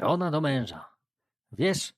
Żona do męża. Wiesz,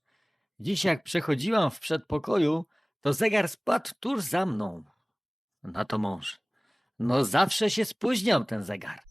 dziś jak przechodziłam w przedpokoju, to zegar spadł tuż za mną. Na to mąż. No zawsze się spóźniał ten zegar.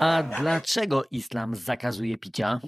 A dlaczego islam zakazuje picia?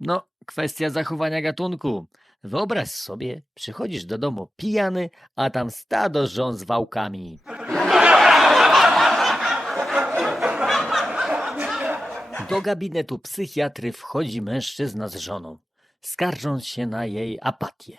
No, kwestia zachowania gatunku. Wyobraź sobie, przychodzisz do domu pijany, a tam stado żon z wałkami. Do gabinetu psychiatry wchodzi mężczyzna z żoną, skarżąc się na jej apatię.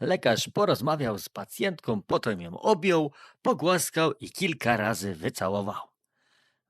Lekarz porozmawiał z pacjentką, potem ją objął, pogłaskał i kilka razy wycałował.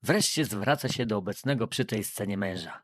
Wreszcie zwraca się do obecnego przy tej scenie męża.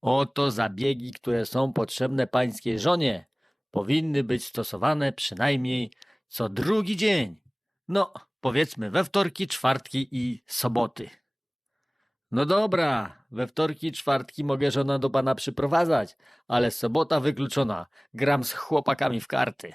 Oto zabiegi, które są potrzebne pańskiej żonie. Powinny być stosowane przynajmniej co drugi dzień. No, powiedzmy we wtorki, czwartki i soboty. No dobra, we wtorki, czwartki mogę żona do pana przyprowadzać, ale sobota wykluczona. Gram z chłopakami w karty.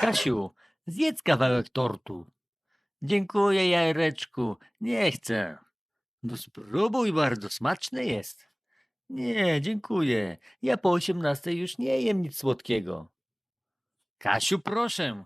Kasiu, zjedz kawałek tortu. Dziękuję, Jareczku. Nie chcę. No spróbuj, bardzo smaczny jest. Nie, dziękuję. Ja po osiemnastej już nie jem nic słodkiego. Kasiu, proszę.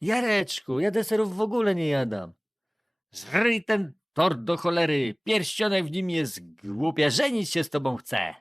Jareczku, ja deserów w ogóle nie jadam. Żryj ten tort do cholery. Pierścionek w nim jest głupia. Żenić się z tobą chcę.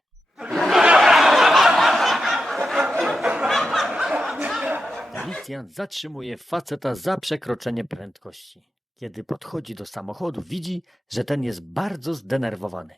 Policjant zatrzymuje faceta za przekroczenie prędkości. Kiedy podchodzi do samochodu, widzi, że ten jest bardzo zdenerwowany.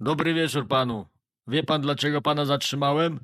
Dobry wieczór panu. Wie pan, dlaczego pana zatrzymałem?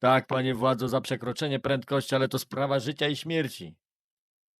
Tak, panie władzo, za przekroczenie prędkości, ale to sprawa życia i śmierci.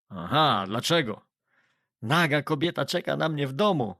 Aha, dlaczego? Naga kobieta czeka na mnie w domu.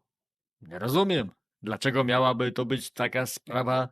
Nie rozumiem. Dlaczego miałaby to być taka sprawa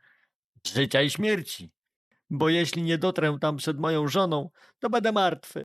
życia i śmierci? Bo jeśli nie dotrę tam przed moją żoną, to będę martwy.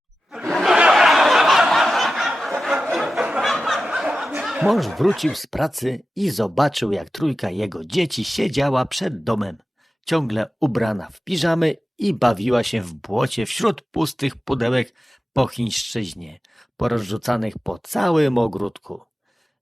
Mąż wrócił z pracy i zobaczył, jak trójka jego dzieci siedziała przed domem, ciągle ubrana w piżamy i bawiła się w błocie wśród pustych pudełek po chińszczyźnie, porozrzucanych po całym ogródku.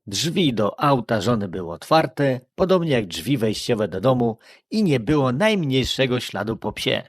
Drzwi do auta żony były otwarte, podobnie jak drzwi wejściowe do domu i nie było najmniejszego śladu po psie.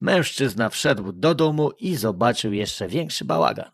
Mężczyzna wszedł do domu i zobaczył jeszcze większy bałagan.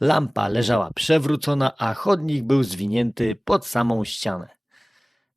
Lampa leżała przewrócona, a chodnik był zwinięty pod samą ścianę.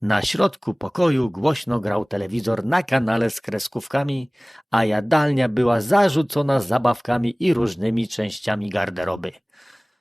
Na środku pokoju głośno grał telewizor na kanale z kreskówkami, a jadalnia była zarzucona zabawkami i różnymi częściami garderoby.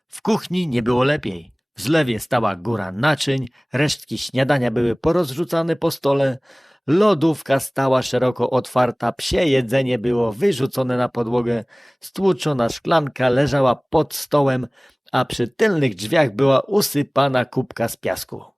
W kuchni nie było lepiej. W zlewie stała góra naczyń, resztki śniadania były porozrzucane po stole, lodówka stała szeroko otwarta, psie jedzenie było wyrzucone na podłogę, stłuczona szklanka leżała pod stołem, a przy tylnych drzwiach była usypana kubka z piasku.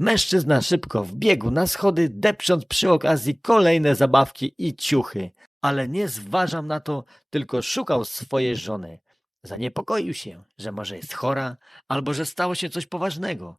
Mężczyzna szybko wbiegł na schody, depcząc przy okazji kolejne zabawki i ciuchy, ale nie zważam na to, tylko szukał swojej żony. Zaniepokoił się, że może jest chora, albo że stało się coś poważnego.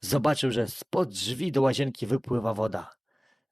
Zobaczył, że spod drzwi do łazienki wypływa woda.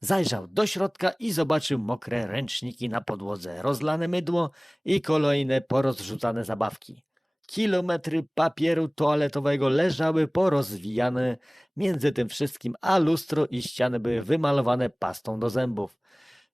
Zajrzał do środka i zobaczył mokre ręczniki na podłodze, rozlane mydło i kolejne porozrzucane zabawki. Kilometry papieru toaletowego leżały porozwijane między tym wszystkim, a lustro i ściany były wymalowane pastą do zębów.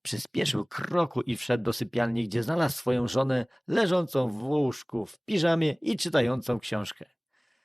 Przyspieszył kroku i wszedł do sypialni, gdzie znalazł swoją żonę leżącą w łóżku w piżamie i czytającą książkę.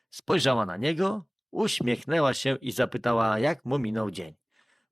Spojrzała na niego, uśmiechnęła się i zapytała, jak mu minął dzień.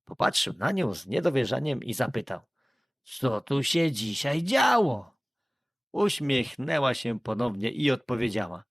Popatrzył na nią z niedowierzaniem i zapytał, co tu się dzisiaj działo? Uśmiechnęła się ponownie i odpowiedziała,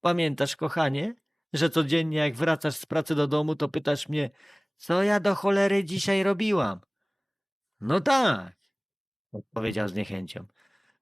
pamiętasz, kochanie, że codziennie jak wracasz z pracy do domu, to pytasz mnie, co ja do cholery dzisiaj robiłam? No tak, odpowiedział z niechęcią.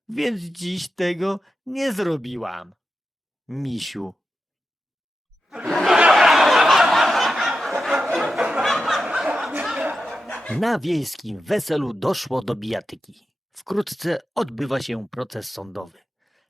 Więc dziś tego nie zrobiłam. Misiu. Na wiejskim weselu doszło do bijatyki. Wkrótce odbywa się proces sądowy.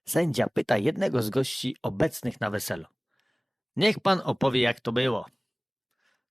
Sędzia pyta jednego z gości obecnych na weselu. Niech pan opowie, jak to było.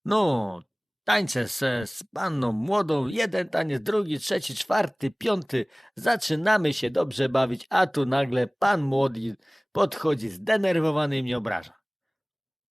No, Tańczę se z panną młodą, jeden taniec, drugi, trzeci, czwarty, piąty. Zaczynamy się dobrze bawić, a tu nagle pan młody podchodzi zdenerwowany i mnie obraża.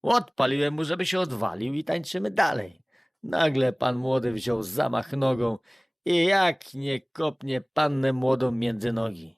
Odpaliłem mu, żeby się odwalił i tańczymy dalej. Nagle pan młody wziął zamach nogą i jak nie kopnie pannę młodą między nogi.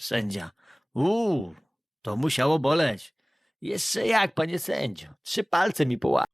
Sędzia. Uuu, to musiało boleć. Jeszcze jak, panie sędzio. Trzy palce mi poła.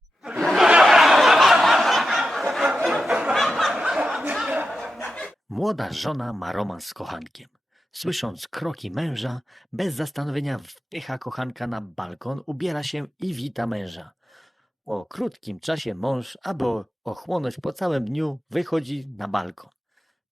Młoda żona ma romans z kochankiem. Słysząc kroki męża, bez zastanowienia wpycha kochanka na balkon, ubiera się i wita męża. Po krótkim czasie mąż, aby ochłonąć po całym dniu, wychodzi na balkon.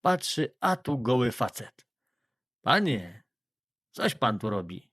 Patrzy, a tu goły facet. Panie, coś pan tu robi?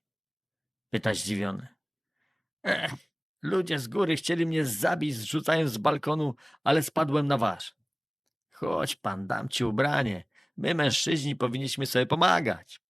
Pyta zdziwiony. Ech, ludzie z góry chcieli mnie zabić, zrzucając z balkonu, ale spadłem na wasz. Chodź pan, dam ci ubranie. My mężczyźni powinniśmy sobie pomagać.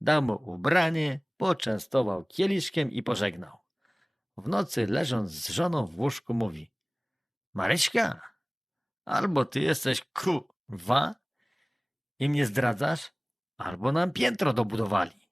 Dał mu ubranie, poczęstował kieliszkiem i pożegnał. W nocy leżąc z żoną w łóżku mówi Maryśka, albo ty jesteś kurwa i mnie zdradzasz, albo nam piętro dobudowali.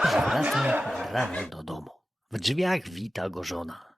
Wraca ranem do domu. W drzwiach wita go żona.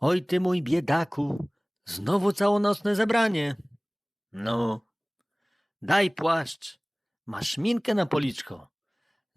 Oj ty mój biedaku, znowu całonocne zebranie. No, daj płaszcz, masz minkę na policzko.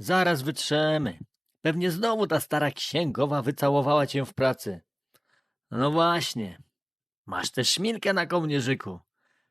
Zaraz wytrzemy. Pewnie znowu ta stara księgowa wycałowała cię w pracy. No właśnie, masz też szminkę na kołnierzyku.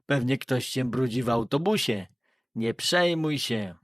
Pewnie ktoś cię brudzi w autobusie. Nie przejmuj się.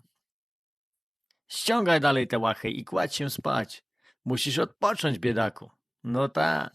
Ściągaj dalej te łachy i kładź się spać. Musisz odpocząć, biedaku. No tak.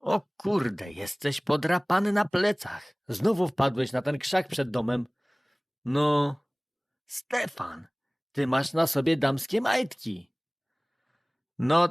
O kurde, jesteś podrapany na plecach. Znowu wpadłeś na ten krzak przed domem. No, Stefan, ty masz na sobie damskie majtki. No,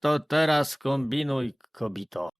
to teraz kombinuj, kobito.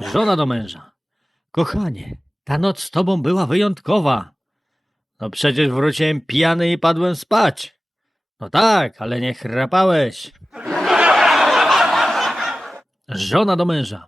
Żona do męża. Kochanie, ta noc z tobą była wyjątkowa. No przecież wróciłem pijany i padłem spać. No tak, ale nie chrapałeś. Żona do męża.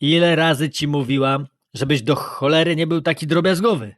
Ile razy ci mówiłam, żebyś do cholery nie był taki drobiazgowy?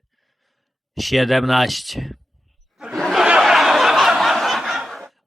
Siedemnaście.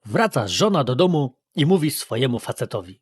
Wraca żona do domu i mówi swojemu facetowi.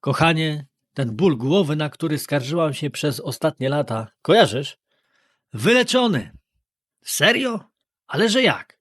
Kochanie, ten ból głowy, na który skarżyłam się przez ostatnie lata, kojarzysz? Wyleczony. Serio? Ale że jak?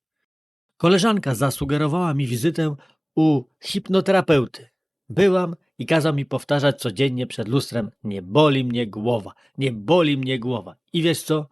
Koleżanka zasugerowała mi wizytę u hipnoterapeuty. Byłam i kazał mi powtarzać codziennie przed lustrem: Nie boli mnie głowa, nie boli mnie głowa. I wiesz co?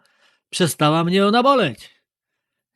Przestała mnie ona boleć.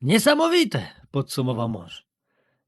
Niesamowite, podsumował mąż.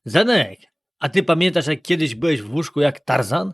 Zenek, a ty pamiętasz, jak kiedyś byłeś w łóżku jak Tarzan?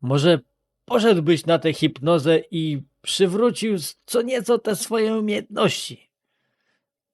Może poszedłbyś na tę hipnozę i przywrócił co nieco te swoje umiejętności?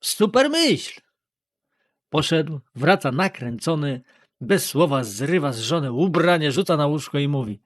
Super myśl! Poszedł, wraca nakręcony, bez słowa zrywa z żony ubranie, rzuca na łóżko i mówi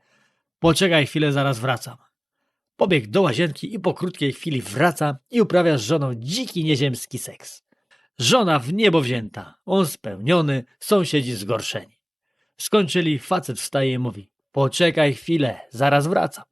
Poczekaj chwilę, zaraz wracam. Pobiegł do łazienki i po krótkiej chwili wraca i uprawia z żoną dziki nieziemski seks. Żona w niebo wzięta, on spełniony, sąsiedzi zgorszeni. Skończyli, facet wstaje i mówi Poczekaj chwilę, zaraz wracam.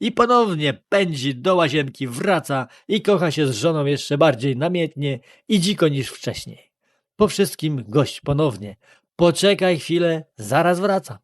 I ponownie pędzi do łazienki, wraca i kocha się z żoną jeszcze bardziej namiętnie i dziko niż wcześniej. Po wszystkim gość ponownie. Poczekaj chwilę, zaraz wracam.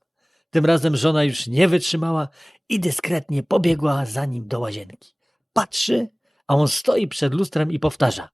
Tym razem żona już nie wytrzymała i dyskretnie pobiegła za nim do łazienki. Patrzy, a on stoi przed lustrem i powtarza: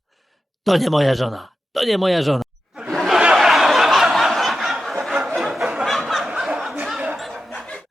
To nie moja żona, to nie moja żona.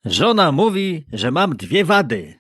Żona mówi, że mam dwie wady: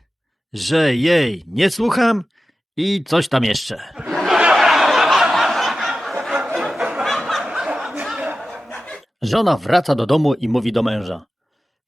że jej nie słucham i coś tam jeszcze. Żona wraca do domu i mówi do męża: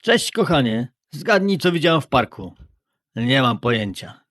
Cześć, kochanie, zgadnij, co widziałam w parku. Nie mam pojęcia.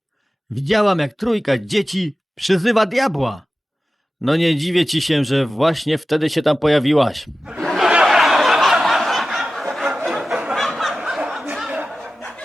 Widziałam, jak trójka dzieci przyzywa diabła. No nie dziwię ci się, że właśnie wtedy się tam pojawiłaś.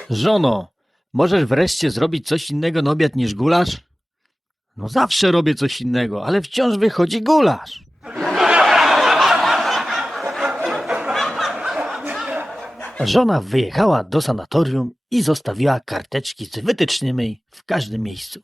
Żono, możesz wreszcie zrobić coś innego na obiad niż gulasz? No zawsze robię coś innego, ale wciąż wychodzi gulasz. Żona wyjechała do sanatorium i zostawiła karteczki z wytycznymi w każdym miejscu.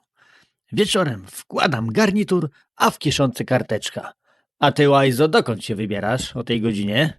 Wieczorem wkładam garnitur, a w kieszonce karteczka. A ty, Łajzo, dokąd się wybierasz o tej godzinie?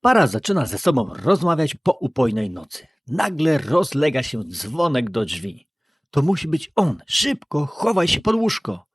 Para zaczyna ze sobą rozmawiać po upojnej nocy. Nagle rozlega się dzwonek do drzwi. To musi być on. Szybko, chowaj się pod łóżko.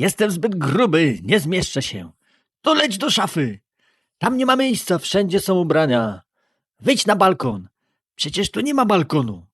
Jestem zbyt gruby, nie zmieszczę się. To leć do szafy. Tam nie ma miejsca, wszędzie są ubrania. Wyjdź na balkon. Przecież tu nie ma balkonu.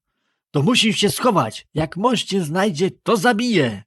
To musisz się schować. Jak mąż cię znajdzie, to zabije.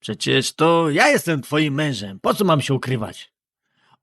Przecież to ja jestem twoim mężem. Po co mam się ukrywać?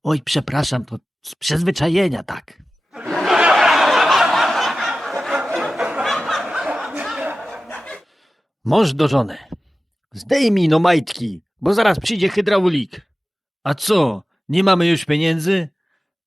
Oj, przepraszam, to z przyzwyczajenia tak. Mąż do żony. Zdejmij no majtki, bo zaraz przyjdzie hydraulik. A co, nie mamy już pieniędzy?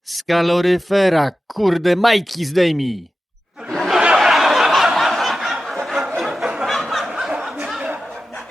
Z kaloryfera, kurde, majtki zdejmij.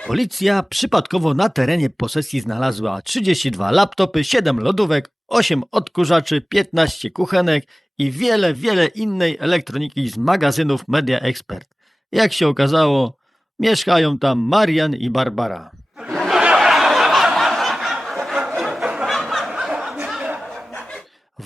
Policja przypadkowo na terenie posesji znalazła 32 laptopy, 7 lodówek, 8 odkurzaczy, 15 kuchenek i wiele, wiele innej elektroniki z magazynów Media Expert. Jak się okazało, mieszkają tam Marian i Barbara.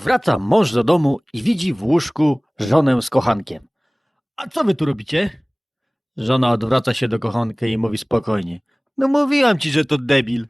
Wraca mąż do domu i widzi w łóżku żonę z kochankiem. A co wy tu robicie? Żona odwraca się do kochanka i mówi spokojnie. No mówiłam ci, że to debil.